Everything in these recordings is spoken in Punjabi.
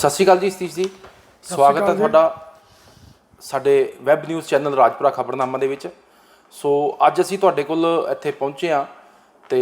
ਸਤਿ ਸ਼੍ਰੀ ਅਕਾਲ ਜੀ ਸਤੀਸ਼ ਜੀ। ਸਵਾਗਤ ਹੈ। ਤੁਹਾਡਾ ਸਾਡੇ ਵੈਬ ਨਿਊਜ਼ ਚੈਨਲ ਰਾਜਪੁਰਾ ਖਬਰਨਾਮਾ ਦੇ ਵਿੱਚ। ਸੋ ਅੱਜ ਅਸੀਂ ਤੁਹਾਡੇ ਕੋਲ ਇੱਥੇ ਪਹੁੰਚੇ ਹਾਂ ਤੇ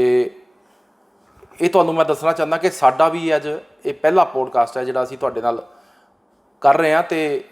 ਇਹ ਤੁਹਾਨੂੰ ਮੈਂ ਦੱਸਣਾ ਚਾਹੁੰਦਾ ਕਿ ਸਾਡਾ ਵੀ ਅੱਜ ਇਹ ਪਹਿਲਾ ਪੋਡਕਾਸਟ ਹੈ ਜਿਹੜਾ ਅਸੀਂ ਤੁਹਾਡੇ ਨਾਲ ਕਰ ਰਹੇ ਹਾਂ ਤੇ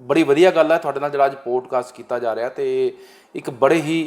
ਬੜੀ ਵਧੀਆ ਗੱਲ ਹੈ ਤੁਹਾਡੇ ਨਾਲ ਜਿਹੜਾ ਅੱਜ ਪੋਡਕਾਸਟ ਕੀਤਾ ਜਾ ਰਿਹਾ ਤੇ ਇੱਕ ਬੜੇ ਹੀ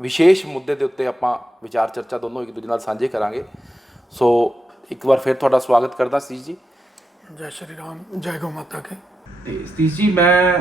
ਵਿਸ਼ੇਸ਼ ਮੁੱਦੇ ਦੇ ਉੱਤੇ ਆਪਾਂ ਵਿਚਾਰ ਚਰਚਾ ਦੋਨੋਂ ਇੱਕ ਦੂਜੇ ਨਾਲ ਸਾਂਝੇ ਕਰਾਂਗੇ। ਸੋ ਇੱਕ ਵਾਰ ਫਿਰ ਤੁਹਾਡਾ ਸਵਾਗਤ ਕਰਦਾ ਸਤੀਸ਼ ਜੀ। ਜੈ ਸ਼੍ਰੀ ਰਾਮ ਜੈ ਗੋ ਮਾਤਾ ਕੀ। ਤੇ ਸਤੀਸ਼ ਜੀ ਮੈਂ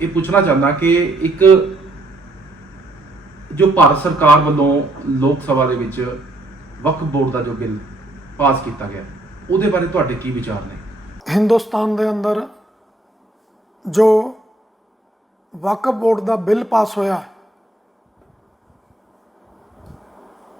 ਇਹ ਪੁੱਛਣਾ ਚਾਹੁੰਦਾ ਕਿ ਇੱਕ ਜੋ ਭਾਰਤ ਸਰਕਾਰ ਵੱਲੋਂ ਲੋਕ ਸਭਾ ਦੇ ਵਿੱਚ ਵਕਫ ਬੋਰਡ ਦਾ ਜੋ ਬਿੱਲ ਪਾਸ ਕੀਤਾ ਗਿਆ ਉਹਦੇ ਬਾਰੇ ਤੁਹਾਡੇ ਕੀ ਵਿਚਾਰ ਨੇ? ਹਿੰਦੁਸਤਾਨ ਦੇ ਅੰਦਰ ਜੋ ਵਕਫ ਬੋਰਡ ਦਾ ਬਿੱਲ ਪਾਸ ਹੋਇਆ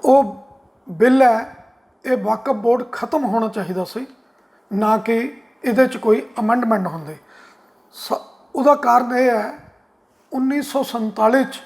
ਉਹ ਬਿੱਲ ਹੈ ਇਹ ਵਕਫ ਬੋਰਡ ਖਤਮ ਹੋਣਾ ਚਾਹੀਦਾ ਸੀ। ਨਾ ਕਿ ਇਹਦੇ 'ਚ ਕੋਈ ਅਮੈਂਡਮੈਂਟ ਹੁੰਦੇ। ਸ- ਉਹਦਾ ਕਾਰਨ ਇਹ ਹੈ 1947 ਚ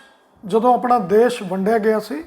ਜਦੋਂ ਆਪਣਾ ਦੇਸ਼ ਵੰਡਿਆ ਗਿਆ ਸੀ,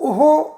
ਉਹ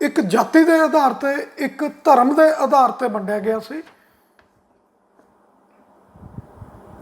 ਇੱਕ ਜਾਤੀ ਦੇ ਆਧਾਰ ਤੇ, ਇੱਕ ਧਰਮ ਦੇ ਆਧਾਰ ਤੇ ਵੰਡਿਆ ਗਿਆ ਸੀ।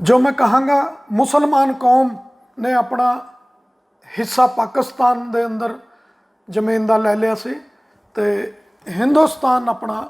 ਜੋ ਮੈਂ ਕਹਾਂਗਾ, ਮੁਸਲਮਾਨ ਕੌਮ ਨੇ ਆਪਣਾ ਹਿੱਸਾ ਪਾਕਿਸਤਾਨ ਦੇ ਅੰਦਰ ਜ਼ਮੀਨ ਦਾ ਲੈ ਲਿਆ ਸੀ ਤੇ ਹਿੰਦੁਸਤਾਨ ਆਪਣਾ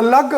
ਅਲੱਗ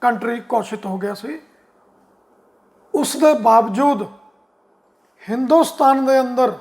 ਕੰਟਰੀ ਘੋਸ਼ਿਤ ਹੋ ਗਿਆ ਸੀ। ਉਸ ਦੇ ਬਾਵਜੂਦ ਹਿੰਦੁਸਤਾਨ ਦੇ ਅੰਦਰ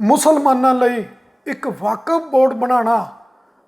ਮੁਸਲਮਾਨਾਂ ਲਈ ਇੱਕ ਵਾਕਫ ਬੋਰਡ ਬਣਾਉਣਾ,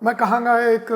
ਮੈਂ ਕਹਾਂਗਾ ਇਹ ਇੱਕ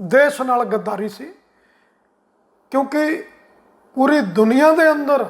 ਦੇਸ਼ ਨਾਲ ਗੱਦਾਰੀ ਸੀ। ਕਿਉਂਕਿ ਪੂਰੀ ਦੁਨੀਆ ਦੇ ਅੰਦਰ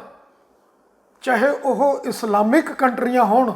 ਚਾਹੇ ਉਹ ਇਸਲਾਮਿਕ ਕੰਟਰੀਆਂ ਹੋਣ,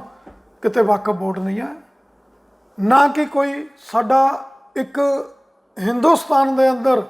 ਕਿਤੇ ਵਾਕਫ ਬੋਰਡ ਨਹੀਂ ਹੈ। ਨਾ ਕਿ ਕੋਈ ਸਾਡਾ ਇੱਕ ਹਿੰਦੁਸਤਾਨ ਦੇ ਅੰਦਰ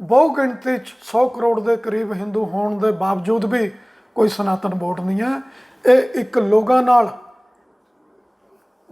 ਬਹੁ ਗਿਣਤੀ ਚ 100 ਕਰੋੜ ਦੇ ਕਰੀਬ ਹਿੰਦੂ ਹੋਣ ਦੇ ਬਾਵਜੂਦ ਵੀ ਕੋਈ ਸਨਾਤਨ ਬੋਰਡ ਨਹੀਂ ਹੈ। ਇਹ ਇੱਕ ਲੋਕਾਂ ਨਾਲ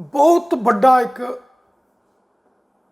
ਬਹੁਤ ਵੱਡਾ ਇੱਕ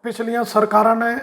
ਪਿਛਲੀਆਂ ਸਰਕਾਰਾਂ ਨੇ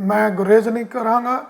ਮੈਂ ਗੁਰੇਜ਼ ਨਹੀਂ ਕਰਾਂਗਾ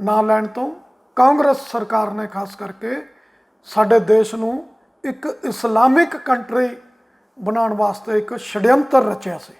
ਨਾ ਲੈਣ ਤੋਂ। ਕਾਂਗਰਸ ਸਰਕਾਰ ਨੇ ਖਾਸ ਕਰਕੇ ਸਾਡੇ ਦੇਸ਼ ਨੂੰ ਇੱਕ ਇਸਲਾਮਿਕ ਕੰਟਰੀ ਬਣਾਉਣ ਵਾਸਤੇ ਇੱਕ ਛੜਯੰਤਰ ਰਚਿਆ ਸੀ।